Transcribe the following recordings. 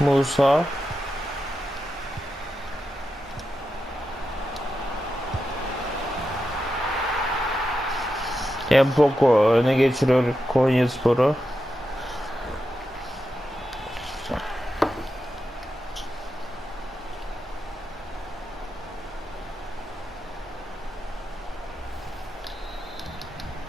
Musa. Empoko öne geçiriyor Konyaspor'u.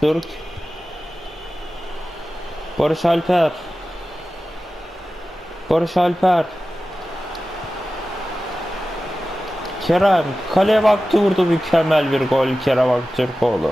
Türk. Barış Alper. Barış Alper. Kerem kaleye baktı vurdu mükemmel bir gol Kerem Aktürkoğlu.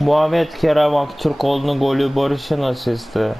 Muhammed Kerem Aktürkoğlu'nun golü Barış'ın asisti.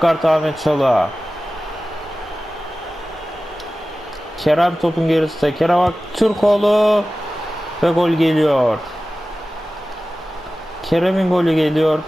Kart Ahmet. Kerem topun gerisinde. Kerem Aktürkoğlu ve gol geliyor. Kerem'in golü geliyor.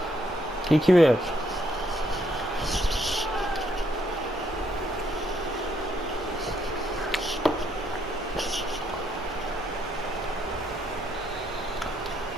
2-1.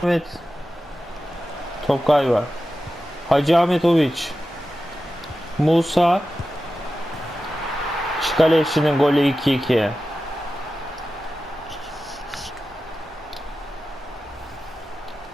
Evet. Top kaybı. Hacı Ahmetoviç. Musa. Şikaleşi'nin golü 2-2.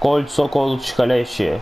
Gol Sokol Şikaleşi.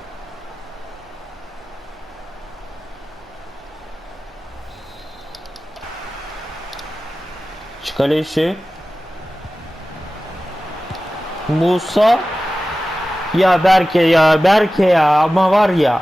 Şikaleşi. Musa. Ya Berke ya Berke ya ama var ya.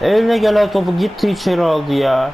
Eline gelen topu gitti içeri aldı ya.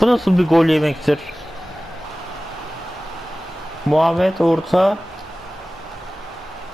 Bu nasıl bir gol yemektir? Muhammed orta.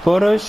Barış.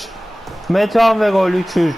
Metehan ve gol 3-3.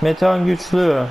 Metehan güçlü.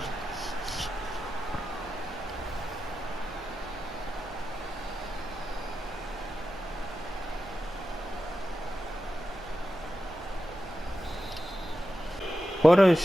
Barış.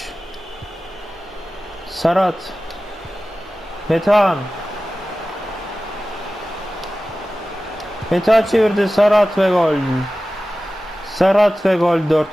Serhat. Metehan. Metehan çevirdi Serhat ve gol. Serhat ve gol 4-3.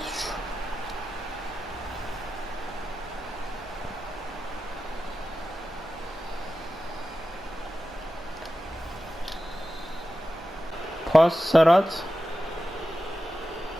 Pas Serhat.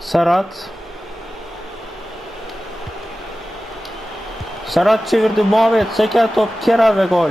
Serhat. Serhat çevirdi Muhammed seken top Kera ve gol.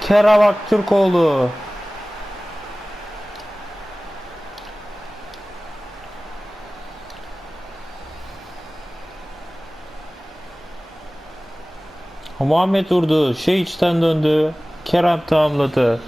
Kera bak Türkoğlu. Muhammed vurdu. Şey içten döndü. Kerem tamamladı.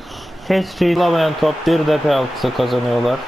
Hattrick alamayan top bir de penaltı kazanıyorlar.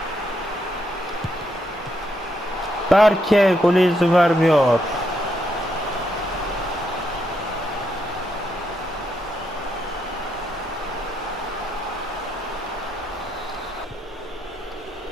Berke golü izin vermiyor.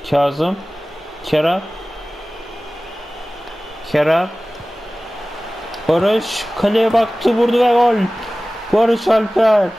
Kazım Kerem Kerem. Barış kaleye baktı vurdu ve gol. Barış Alper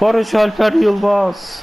Barış Alper Yılmaz.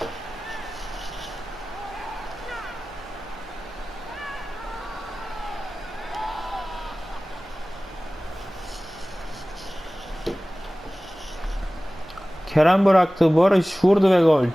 Kerem bıraktı Barış vurdu ve gol.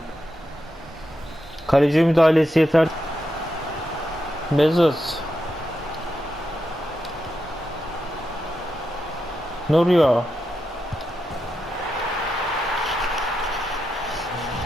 Kaleci müdahalesi yeter Bezos. Nurio.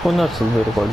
Bu nasıl bir gol?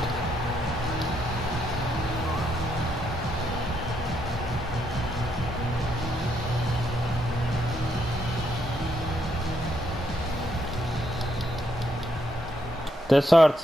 Desart.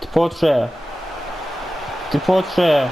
Tipotre. Tipotre.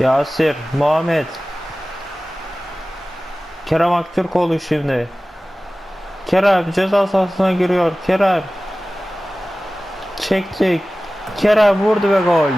Yasir, Muhammed. Kerem Aktürkoğlu şimdi. Kerem ceza sahasına giriyor. Kerem. Çektik. Kerem vurdu ve gol.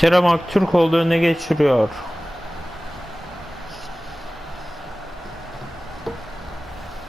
Kerem Aktürkoğlu önüne geçiriyor.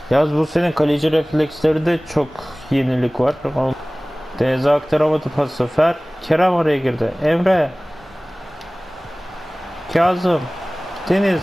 Yaz bu sene kaleci refleksleri de çok yenilik var. Deniz'e aktaramadı pası. Fer. Kerem oraya girdi. Emre. Kazım. Deniz.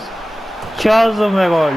Kazım ve gol.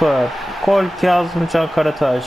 2-0. Gol Kazım Can Karataş.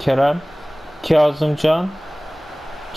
Kerem. Kazımcan.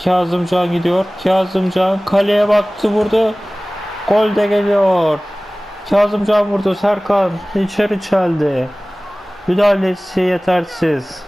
Kazımcan gidiyor. Kazımcan kaleye baktı vurdu. Gol de geliyor. Kazımcan vurdu. Serkan içeri çeldi. Müdahalesi yetersiz.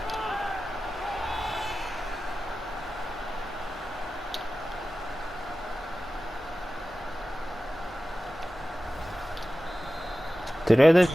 Direğe de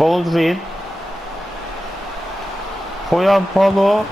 Baldwin Koyan Palo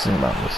Sinirlenmiş.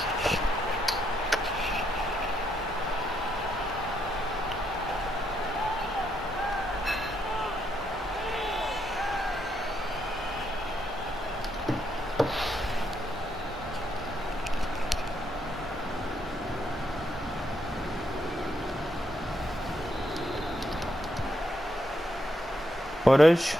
Barış.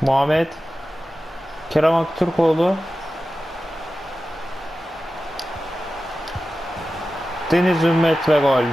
Muhammed. Kerem Aktürkoğlu Deniz Ümmet ve gol.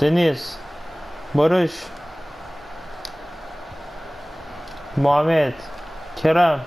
Deniz Barış Muhammed Kerem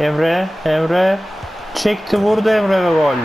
Emre, Emre çekti vurdu Emre ve gol.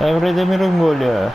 Emre Demir'in golü.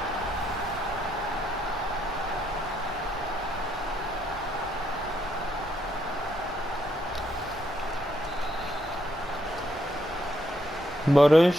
Barış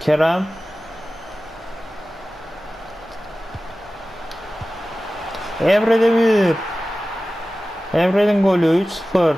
Kerem Emre Demir Emre'nin golü 3-0.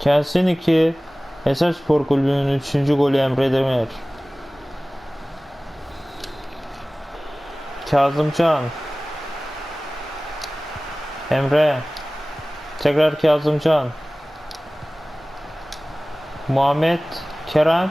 Kelsin 2. Eser Spor Kulübü'nün 3. golü Emre Demir. Kazımcan. Emre. Tekrar Kazımcan. Muhammed Kerem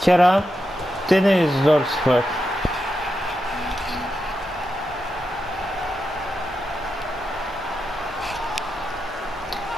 Kerem Deniz 4-0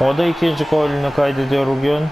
O da ikinci golünü kaydediyor bugün.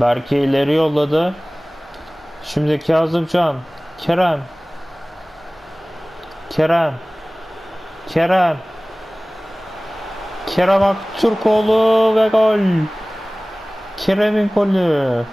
Berke ileri yolladı. Şimdi Kazımcan Kerem. Kerem. Kerem. Kerem Aktürkoğlu ve gol. Kerem'in golü.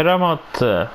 Kerem attı.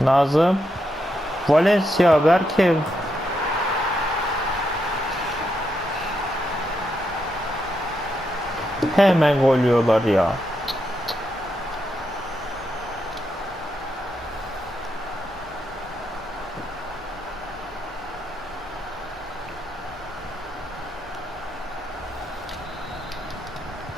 Nazım. Valencia, Berke. Hemen gol yiyorlar ya.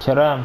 Kerem.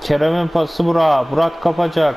Kerem'in pası Burak. Burak kapacak.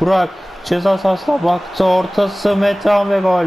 Burak ceza sahasına baktı. Ortası Metehan ve gol.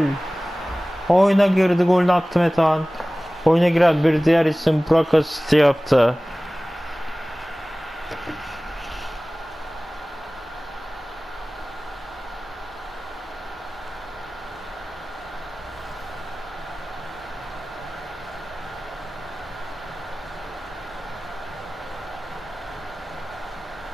Oyuna girdi golünü attı Metehan. Oyuna giren bir diğer isim Burak asisti yaptı.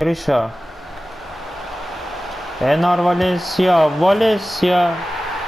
Berisha. Enar Valencia. Valencia.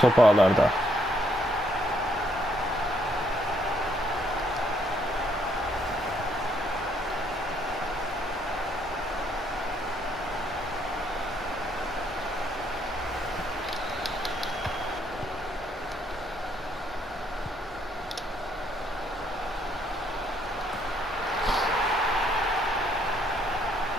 Top ağlarda.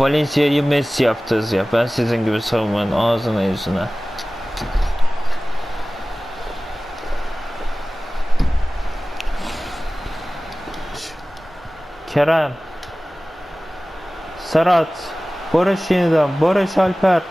Valencia'yı Messi yaptınız ya. Ben sizin gibi savunmanın ağzına yüzüne. Kerem. Serhat. Barış yeniden. Barış Alper.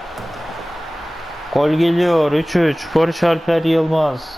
Gol geliyor. 3-3. Barış Alper Yılmaz.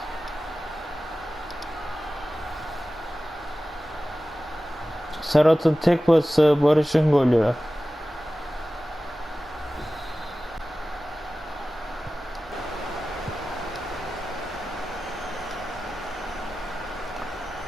Serhat'ın tek pası Barış'ın golü.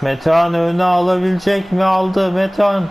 Metehan öne alabilecek mi? Aldı Metehan.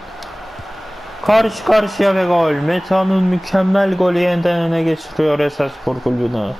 Karşı karşıya ve gol. Metehan'ın mükemmel golü yeniden öne geçiriyor Esaspor Kulübü'nü.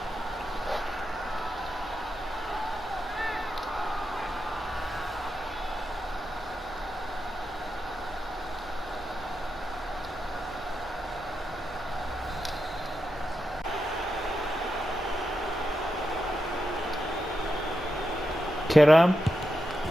Kerem.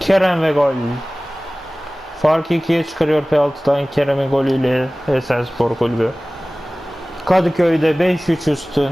Kerem ve gol. Farkı ikiye çıkarıyor penaltıdan Kerem'in golüyle Esenspor Kulübü. Kadıköy'de 5-3 üstün.